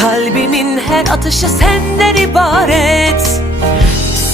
Kalbimin her atışı senden ibaret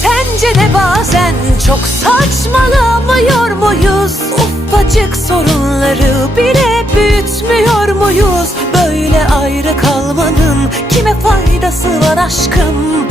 Sence de bazen çok saçmalamıyor muyuz? Ufacık sorunları bile büyütmüyor muyuz? Böyle ayrı kalmanın kime faydası var aşkım?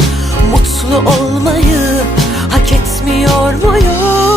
Mutlu olmayı hak etmiyor muyuz?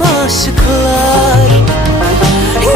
Aşıklar.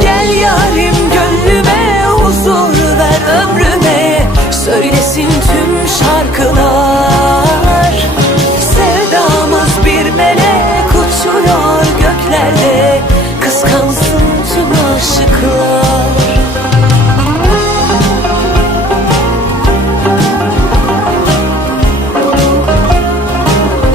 Gel yarim gönlüme huzur ver ömrüme. Söylesin tüm şarkılar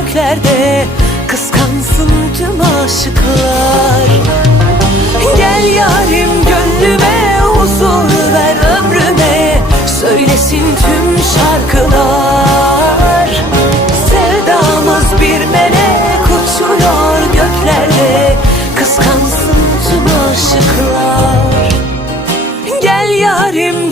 Göklerde Kıskansın tüm aşıklar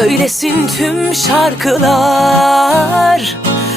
Söylesin tüm şarkılar.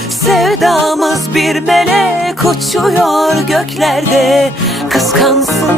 Sevdamız bir melek uçuyor göklerde. Kıskansın